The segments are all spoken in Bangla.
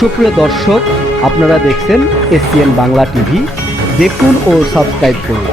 সুপ্রিয় দর্শক, আপনারা দেখছেন এসপিএন বাংলা টিভি। দেখুন ও সাবস্ক্রাইব করুন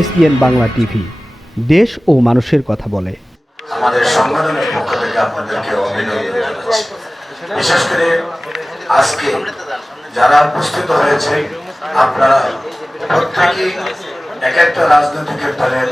এসপিএন বাংলা টিভি। দেশ ও মানুষের কথা বলে। আমাদের সংগঠনের পক্ষ থেকে আপনাদেরকে অভিনন্দন জানাচ্ছি। বিশেষ করে আজকে যারা উপস্থিত হয়েছে, আপনারা প্রত্যেকেই এক একটা রাজনৈতিক দলের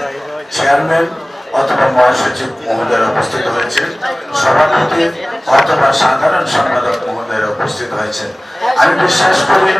চেয়ারম্যান অথবা মহাসচিব মহোদয় উপস্থিত হয়েছেন। সভাপতি অথবা সাধারণ সম্পাদক মহোদয় উপস্থিত হয়েছেন। আমি বিশ্বাস করি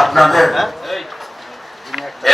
আপনাদের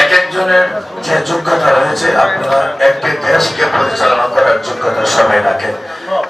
এক একজনের যে যোগ্যতা রয়েছে, আপনারা একটি দেশকে পরিচালনা করার যোগ্যতা সবাই রাখেন।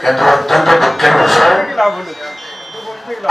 কিন্তু অত্যন্ত দুঃখের বিষয়,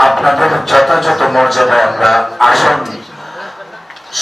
আপনাদের যথাযথ মর্যাদায় আমরা আসন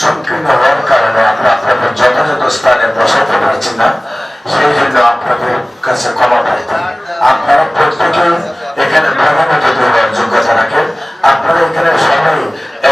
সংকীর্ণ হওয়ার কারণে আমরা আপনাদের যথাযথ স্থানে বসাতে পারছি না। সেই জন্য আপনাদের কাছে ক্ষমা প্রার্থী আপনারা প্রত্যেকে এখানে অতিথি হওয়ার যোগ্যতা রাখেন। আপনারা এখানে সবাই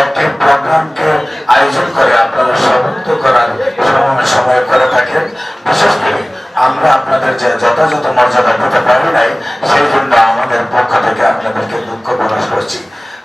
একটি প্রোগ্রামকে আয়োজন করে আপনারা সমাপ্ত করার সময় সময় করে থাকেন। বিশেষ করে আমরা আপনাদের যে যথাযথ মর্যাদা দিতে পারি নাই, সেই জন্য আমাদের পক্ষ থেকে আপনাদেরকে দুঃখ প্রকাশ করছি।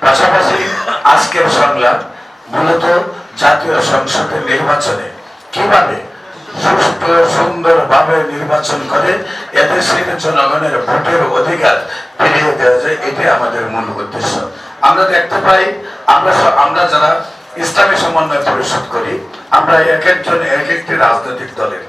পাশাপাশি আজকের সংলাপ মূলত জাতীয় সংসদের নির্বাচনে কীভাবে সুষ্ঠু সুন্দর ভাবে নির্বাচন করে এদেশের জনগণের ভোটের অধিকার ফিরিয়ে দেওয়া যায় এটাই আমাদের মূল উদ্দেশ্য। আমরা দেখতে পাই আমরা আমরা যারা ইসলামী সমন্বয় পরিষদ করি আমরা এক একজন এক একটি রাজনৈতিক দলের।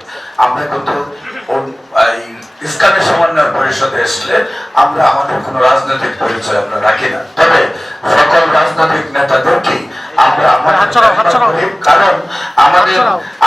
আমরা কিন্তু ইসলামী সমন্বয় পরিষদে আসলে আমরা আমাদের কোনো রাজনৈতিক পরিচয় আমরা রাখি না। তবে সকল রাজনৈতিক নেতাদেরকে আমরা আমাদের কারণ আমাদের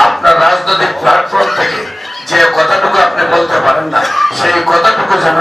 আপনার রাজনৈতিক প্ল্যাটফর্ম থেকে যে কথাটুকু আপনি বলতে পারেন না। সেই কথাটুকু যেন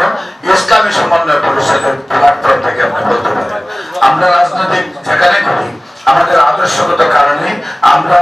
ইসলামী সমন্বয় পরিষদের প্ল্যাটফর্ম থেকে আপনি বলতে পারেন। আমরা রাজনৈতিক যেখানে করি, আমাদের আদর্শগত কারণে আমরা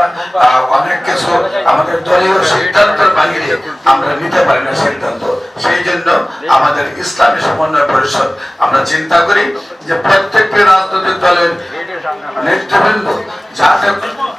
অনেক কিছু আমাদের দলীয় সিদ্ধান্তের বাইরে আমরা নিতে পারি না সিদ্ধান্ত। সেই জন্য আমাদের ইসলামী সমন্বয় পরিষদ আমরা চিন্তা করি যে প্রত্যেকটি রাজনৈতিক দলের নেতৃবৃন্দ যাতে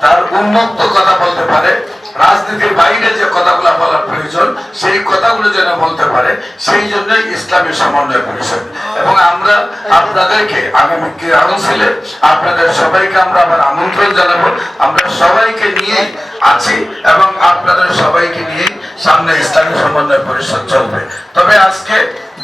তার উন্মুক্ত কথা বলতে পারে রাজনীতির বাইরে যে কথাগুলো বলার প্রয়োজন, সেই কথাগুলো যেন বলতে পারে, সেই জন্যই ইসলামী সমন্বয় পরিষদ। এবং আমরা আপনাদেরকে আগামী কাউন্সিলে আপনাদের সবাইকে আমরা আবার আমন্ত্রণ জানাব। আমরা সবাইকে নিয়ে আছি এবং আপনাদের সবাইকে নিয়ে সামনে ইসলামী সমন্বয় পরিষদ চলবে। তবে আজকে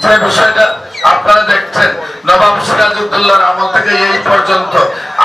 যে বিষয়টা আপনারা দেখছেন, নবাব সিরাজউদ্দৌলার আমল থেকে এই পর্যন্ত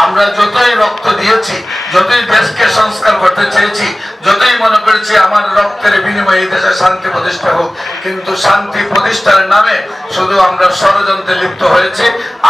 আমরা যতই রক্ত দিয়েছি, যতই দেশকে সংস্কার করতে চেয়েছি, যতই মনে করেছি আমার রক্তের বিনিময়ে এই দেশে শান্তি প্রতিষ্ঠা হোক, কিন্তু শান্তি প্রতিষ্ঠার নামে শুধু আমরা ষড়যন্ত্রে লিপ্ত হয়েছি,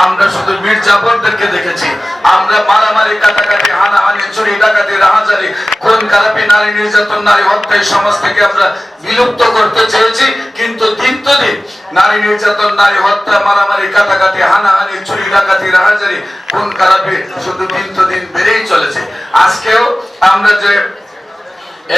আমরা শুধু মির্জাফরদেরকে দেখেছি। আমরা মারামারি, কাটাকাটি, হানাহানি, চুরি, ডাকাতি রাহাজারি কোন কালাপি নারী নির্যাতন, নারী হত্যা সমাজ থেকে আমরা বিলুপ্ত করতে চেয়েছি। কিন্তু দিন তো দিন নারী নির্যাতন, নারী হত্যা, মারামারি, কাটাকাটি, হানাহানি, চুরি, ডাকাতি রাহাজারি কোন কালাপি শুধু দিন তো দিন বেড়েই চলেছে। আজকেও আমরা যে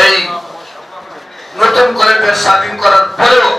এই নতুন করে দেশ স্বাধীন করার পরেও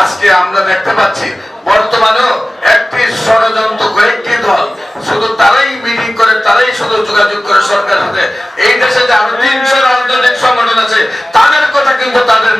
আজকে আমরা দেখতে পাচ্ছি, বর্তমানেও একটি ষড়যন্ত্র কয়েকটি দল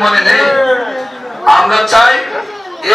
মনে নেই। আমরা চাই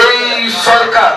এই সরকার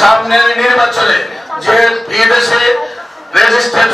সামনের নির্বাচনে যে এই দেশে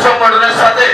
সংগঠনের সাথে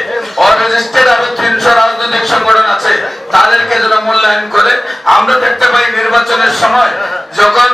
আরও তিনশো রাজনৈতিক সংগঠন আছে, তাদেরকে যেন মূল্যায়ন করে। আমরা দেখতে পাই নির্বাচনের সময় যখন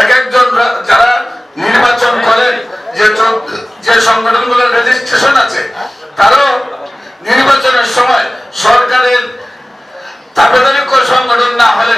এক একজন যারা নির্বাচন করেন, যে যে সংগঠনগুলোর রেজিস্ট্রেশন আছে, তারাও নির্বাচনের সময় সরকারের দাবিদারি করে সংগঠন না হলে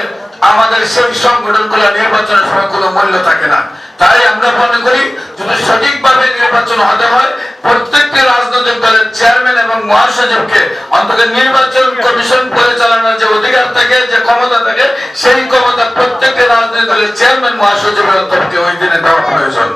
আমাদের সেই সংগঠনগুলো নির্বাচনের সময় কোনো মূল্য থাকে না। তাই আমরা মনে করি, যদি সঠিকভাবে নির্বাচন হতে হয়, প্রত্যেকটি রাজনৈতিক দলের চেয়ারম্যান এবং মহাসচিবকে অন্তত নির্বাচন কমিশন পরিচালনার যে অধিকার থাকে, যে ক্ষমতা থাকে, সেই ক্ষমতা প্রত্যেকটি রাজনৈতিক দলের চেয়ারম্যান, মহাসচিবের অন্তর্ভুক্ত ওই দিনে দেওয়া প্রয়োজন।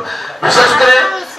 বিশেষ করে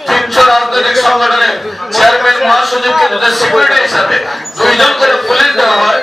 তিনশো রাজনৈতিক সংগঠনের চেয়ারম্যান, মহাসচিবকে যদি সিকিউরিটি হিসাবে দুইজন করে পুলিশ দেওয়া হয়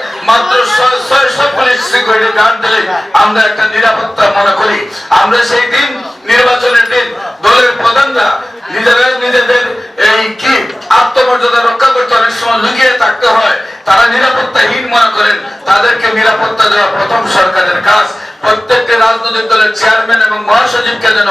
পুলিশ সিকিউরিটি দিলে আমরা একটা নিরাপত্তা মনে করি। আমরা সেই দিন নির্বাচনের দিন দলের প্রধানরা নিজেরা নিজেদের এই কি আত্মমর্যাদা রক্ষা করতে অনেক সময় লুকিয়ে থাকতে হয়। তারা নিরাপত্তাহীন মনে করেন। তাদেরকে নিরাপত্তা দেওয়া প্রথম সরকারের কাজ। প্রত্যেকটি রাজনৈতিক দলের চেয়ারম্যান এবং মহাসচিবকে যেন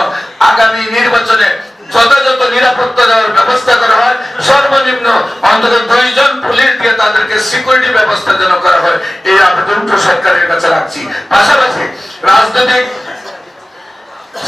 আগামী নির্বাচনে যথাযথ নিরাপত্তা দেওয়ার ব্যবস্থা করা হয়। সর্বনিম্ন অন্তত দুইজন পুলিশ দিয়ে তাদেরকে সিকিউরিটি ব্যবস্থা যেন করা হয়, এই আবেদনটা সরকারের কাছে রাখছি। পাশাপাশি রাজনৈতিক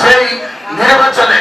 সেই নির্বাচনে,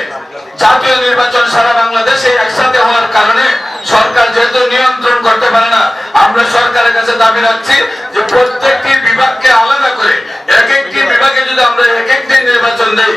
জাতীয় নির্বাচন সারা বাংলাদেশে একসাথে হওয়ার কারণে সরকার যেহেতু নিয়ন্ত্রণ করতে পারে না, আমরা সরকারের কাছে দাবি রাখছি যে প্রত্যেকটি বিভাগকে আলাদা করে এক একটি বিভাগে যদি আমরা এক একটি নির্বাচন দেই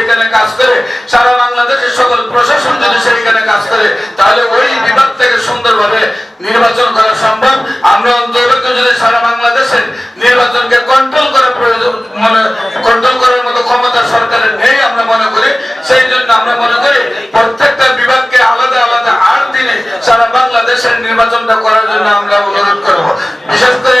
কাজ করে, সারা বাংলাদেশের সকল প্রশাসন যদি সেইখানে কাজ করে, তাহলে ওই বিভাগ থেকে সুন্দরভাবে নির্বাচন করা সম্ভব। আমরা অন্তর্ভুক্ত যদি সারা বাংলাদেশের নির্বাচনকে কন্ট্রোল করা প্রয়োজন, মনে কন্ট্রোল করার মতো ক্ষমতা সরকারের নেই আমরা মনে করি। সেই জন্য আমরা মনে করি প্রত্যেকটা বিভাগকে আলাদা আলাদা আট দিনে সারা বাংলাদেশের নির্বাচনটা করার জন্য আমরা অনুরোধ করব। বিশেষ করে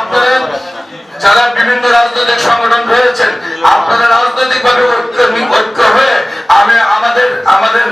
আপনাদের যারা বিভিন্ন রাজনৈতিক সংগঠন রয়েছেন, আপনারা রাজনৈতিক ভাবে ঐক্য হয়ে আমাদের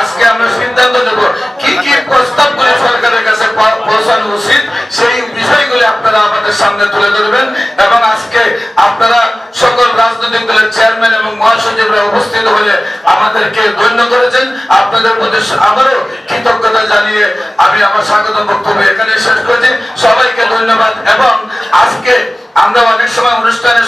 আজকে আমরা সিদ্ধান্ত নেব কি কি প্রস্তাবগুলি সরকারের কাছে পৌঁছানো উচিত, সেই বিষয়গুলি আপনারা আমাদের সামনে তুলে ধরবেন। এবং আজকে আপনারা সকল রাজনৈতিক দলের চেয়ারম্যান এবং মহাসচিবরা উপস্থিত হয়ে আমাদেরকে ধন্য করেছেন। আপনাদের প্রতি আবারও কৃতজ্ঞতা জানিয়ে আমি আমার স্বাগত বক্তব্য এখানে শেষ করছি। সবাইকে ধন্যবাদ। এবং আজকে আমরা অনেক সময় অনুষ্ঠানের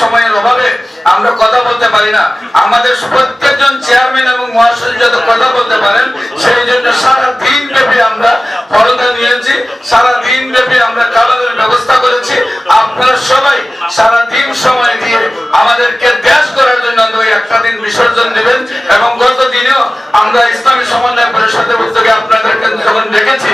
সময়ের অভাবে আমরা কথা বলতে পারি না। আমাদের প্রত্যেকজন চেয়ারম্যান এবং মহাসচিব যাতে কথা বলতে পারেন, সেই জন্য সারা দিন ব্যাপী আমরা পরদা নিয়েছি, সারা দিন ব্যাপী আমরা কালারের ব্যবস্থা করেছি। আপনারা সবাই সারা দিন সময় দিয়ে আমাদেরকে দেশ করার জন্য ওই একটা দিন বিসর্জন দিবেন এবং গত দিনেও আমরা ইসলামী সমন্বয় পরিষদের উদ্যোগে আপনাদেরকে যখন দেখেছি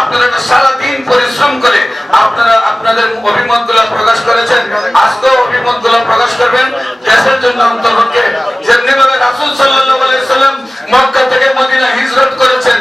আপনারা তো সারা দিন পরিশ্রম করে আপনারা আপনাদের অভিমত প্রকাশ করেছেন। আজকেও অভিমত প্রকাশ করবেন। দেশের জন্য অন্তর্পক্ষে যেমনি ভাবে রাসুল সাল্লাহ আলাইসাল্লাম মক্কা থেকে মদিনা হিজরত করেছেন,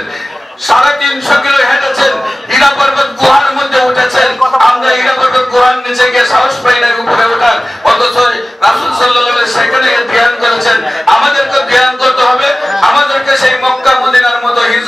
সাড়ে তিনশো কিলো হেঁটেছেন হীরা পর্বত গুহার মধ্যে উঠেছেন। আমরা হীরা পর্বত গুহার নিচে গিয়ে সাহস পাই না উপরে ওঠার। অথচ রাসুল সাল্লাহ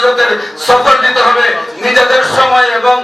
মতো হিজরতের সফর দিতে হবে। নিজেদের সময় এবং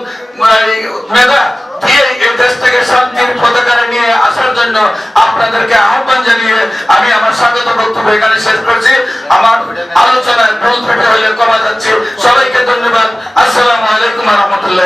মেধা দিয়ে এই দেশ থেকে শান্তির পতাকা নিয়ে আসার জন্য আপনাদেরকে আহ্বান জানিয়ে আমি আমার স্বাগত বক্তব্য এখানে শেষ করছি। আমার আলোচনায় ভুল ত্রুটি হলে ক্ষমা যাচ্ছি সবাইকে ধন্যবাদ। আসসালামু আলাইকুম রহমতুল্লাহ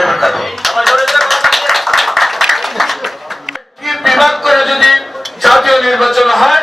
কি বিভাগ করে যদি জাতীয় নির্বাচন হয়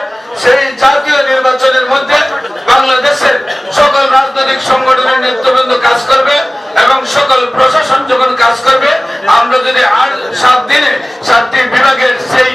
সকল প্রশাসন যখন কাজ করবে, আমরা যদি আর সাত দিনে সাতটি বিভাগের সেই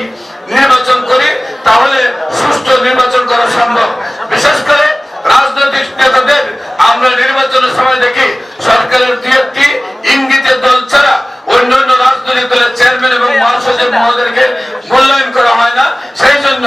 নির্বাচন করি, তাহলে সুষ্ঠু নির্বাচন করা সম্ভব। বিশেষ করে রাজনৈতিক নেতাদের আমরা নির্বাচনের সময় দেখি, সরকারের দুই একটি ইঙ্গিতের দল ছাড়া অন্যান্য রাজনৈতিক দলের চেয়ারম্যান এবং মহাসচিব মহোদয়কে মূল্যায়ন করা হয় না। সেই জন্য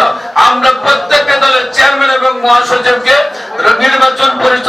আমরা প্রত্যেকটা দলের চেয়ারম্যান এবং মহাসচিবকে নির্বাচন পরিচালনা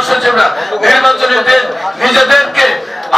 জনসচিবরা নির্বাচনের দিন নিজেদেরকে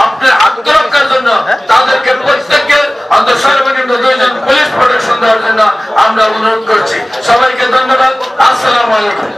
আপনার আত্মরক্ষার জন্য তাদেরকে প্রত্যেককে অন্তত সর্বনিম্ন দুইজন পুলিশ প্রোটেকশন দেওয়ার জন্য আমরা অনুরোধ করছি। সবাইকে ধন্যবাদ। আসসালামু আলাইকুম।